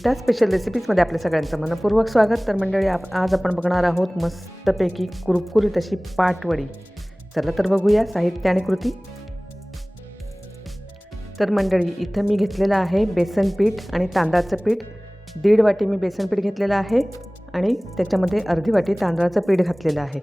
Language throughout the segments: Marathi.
गीता स्पेशल रेसिपीजमध्ये आपल्या सगळ्यांचं मनपूर्वक स्वागत. तर मंडळी आप आज आपण बघणार आहोत मस्तपैकी कुरकुरीत अशी पाटवडी. चला तर बघूया साहित्य आणि कृती. तर मंडळी इथं मी घेतलेलं आहे बेसन पीठ आणि तांदळाचं पीठ. दीड वाटी मी बेसन पीठ घेतलेलं आहे आणि त्याच्यामध्ये अर्धी वाटी तांदळाचं पीठ घातलेलं आहे.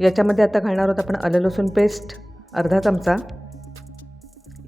याच्यामध्ये आता घालणार आहोत आपण आलं लसूण पेस्ट अर्धा चमचा.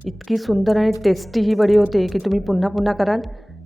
इतकी सुंदर आणि टेस्टी ही वडी होते की तुम्ही पुन्हा पुन्हा कराल.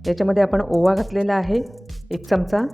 याच्यामध्ये आपण ओवा घातलेला आहे. एक चमचा.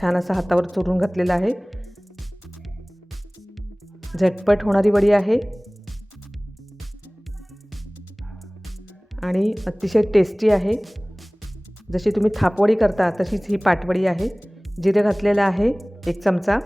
छान असा हातावर चुरून घातलेला आहे. झटपट होणारी वडी आहे. आणि अतिशय टेस्टी आहे. जशी तुम्ही थापवडी करता तशीच ही पाटवडी आहे. जिरे घातलेलं आहे. एक चमचा.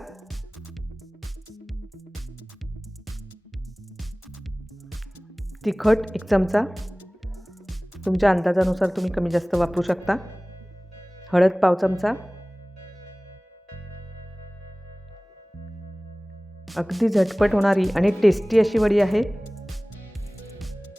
तिखट एक चमचा. तुमच्या अंदाजानुसार तुम्ही कमी जास्त वापरू शकता. हळद पाव चमचा. अगदी झटपट होणारी आणि टेस्टी अशी वडी आहे.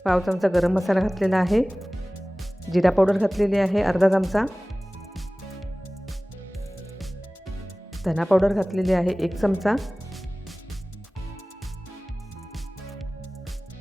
पाव चमचा गरम मसाला घातलेला आहे. जिरा पावडर घातलेली आहे अर्धा चमचा. धना पावडर घातलेली आहे एक चमचा.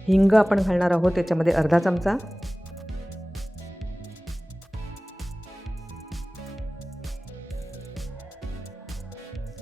हिंग आपण घालणार आहोत त्याच्यामध्ये अर्धा चमचा.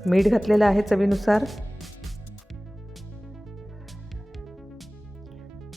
मीठ घातलेलं आहे चवीनुसार.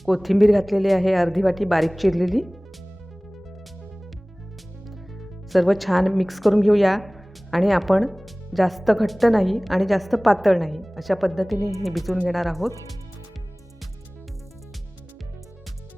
कोथिंबीर घातलेली आहे अर्धी वाटी बारीक चिरलेली. सर्व छान मिक्स करून घेऊया आणि आपण जास्त घट्ट नाही आणि जास्त पातळ नाही अशा पद्धतीने हे भिजून घेणार आहोत.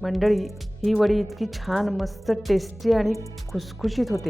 मंडळी ही वडी इतकी छान मस्त टेस्टी आणि खुसखुशीत होते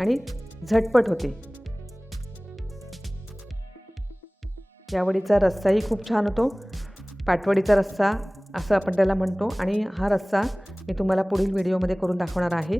आणि झटपट होते. या वडीचा रस्साही खूप छान होतो. पाटवडीचा रस्सा असं आपण त्याला म्हणतो आणि हा रस्सा मी तुम्हाला पुढील व्हिडिओमध्ये करून दाखवणार आहे.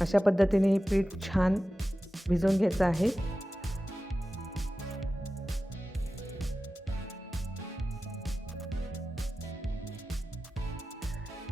अशा पद्धतीने हे पीठ छान भिजवून घ्यायचं आहे.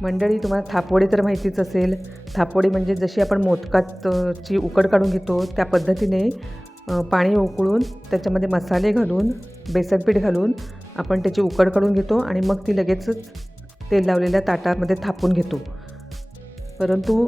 मंडळी तुम्हाला थापवडी तर माहितीच असेल. थापवडी म्हणजे जशी आपण मोदकात ची उकड काढून घेतो त्या पद्धतीने पाणी उकळून त्याच्यामध्ये मसाले घालून बेसन पीठ घालून आपण त्याची उकड काढून घेतो आणि मग ती लगेचच तेल लावलेल्या ताटामध्ये थापून घेतो. परंतु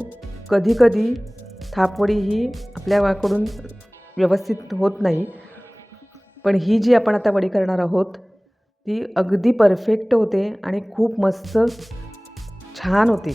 कधीकधी थापवडी ही आपल्याकडून व्यवस्थित होत नाही. पण ही जी आपण आता वडी करणार आहोत ती अगदी परफेक्ट होते आणि खूप मस्त छान होते.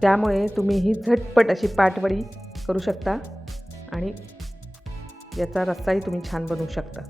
त्यामुळे तुम्ही ही झटपट अशी पाटवडी करू शकता आणि याचा रस्साही तुम्ही छान बनवू शकता.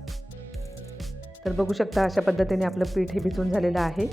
तर बघू शकता अशा पद्धतीने आपलं पीठ हे भिजून झालेलं आहे.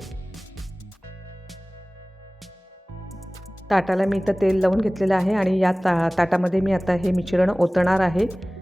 ताटाला मी इथं तेल लावून घेतलेलं आहे आणि या ता ताटामध्ये मी आता हे मिश्रण ओतणार आहे.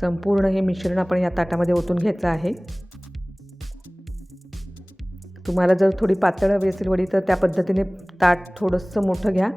संपूर्ण हे मिश्रण आपण या ताटामध्ये ओतून घ्यायचं आहे. तुम्हाला जर थोडी पातळ हवी असेल वडी तर त्या पद्धतीने ताट थोडंसं मोठं घ्या.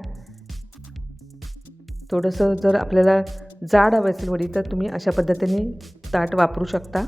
थोडंसं जर आपल्याला जाड हवी असेल वडी तर तुम्ही अशा पद्धतीने ताट वापरू शकता.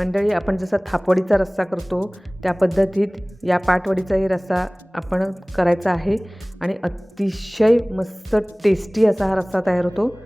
मंडळी आपण जसा थापवडीचा रस्सा करतो त्या पद्धतीत या पाटवडीचाही रस्सा आपण करायचा आहे. आणि अतिशय मस्त टेस्टी असा हा रस्सा तयार होतो.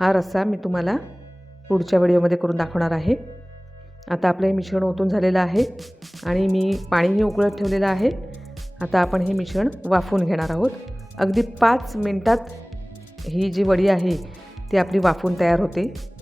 हा रस्सा मी तुम्हाला पुढच्या व्हिडिओमध्ये करून दाखवणार आहे. आता आपलं हे मिश्रण ओतून झालेलं आहे आणि मी पाणीही उकळत ठेवलेलं आहे. आता आपण हे मिश्रण वाफवून घेणार आहोत. अगदी पाच मिनटात ही जी वडी आहे ती आपली वाफून तयार होते.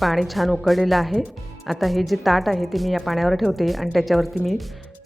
पाणी छान उकळलेलं आहे. आता हे जे ताट आहे ते मी या पाण्यावर ठेवते आणि त्याच्यावरती मी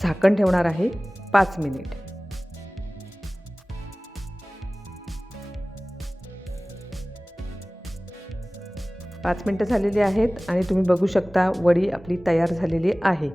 झाकण ठेवणार आहे पाच मिनिट. पाच मिनटं झालेली आहेत आणि तुम्ही बघू शकता वडी आपली तयार झालेली आहे.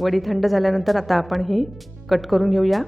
वडी थंड झाल्यानंतर आता आपण ही कट करून घेऊया.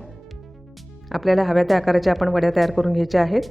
आपल्याला हव्या त्या आकाराच्या आपण वड्या तयार करून घ्यायच्या आहेत.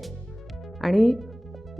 आणि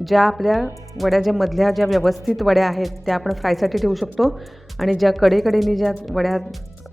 ज्या आपल्या वड्या ज्या मधल्या ज्या व्यवस्थित वड्या आहेत त्या आपण फ्रायसाठी ठेवू शकतो. आणि ज्या कडेकडेने ज्या वड्या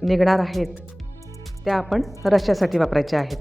निघणार आहेत त्या आपण रश्श्यासाठी वापरायच्या आहेत.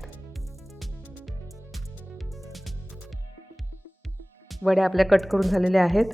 वड्या आपल्या कट करून झालेल्या आहेत.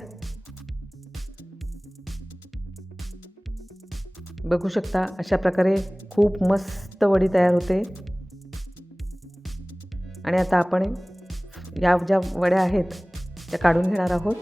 बघू शकता अशा प्रकारे खूप मस्त वडी तयार होते. आणि आता आपण या ज्या वड्या आहेत त्या काढून घेणार आहोत.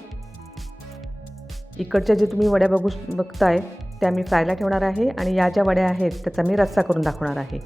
इकडच्या जे तुम्ही वड्या बघू बघताय त्या मी फ्रायला ठेवणार आहे आणि या ज्या वड्या आहेत त्याचा मी रस्सा करून दाखवणार आहे.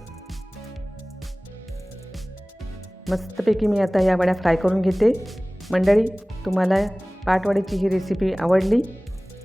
मस्तपैकी मी आता या वड्या फ्राय करून घेते. मंडळी तुम्हाला पाटवडीची ही रेसिपी आवडली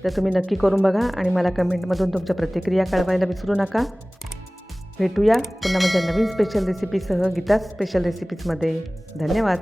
तर तुम्ही नक्की करून बघा आणि मला कमेंटमधून तुमच्या प्रतिक्रिया कळवायला विसरू नका. भेटूया पुन्हा माझ्या नवीन स्पेशल रेसिपीसह गीता स्पेशल रेसिपीजमध्ये धन्यवाद.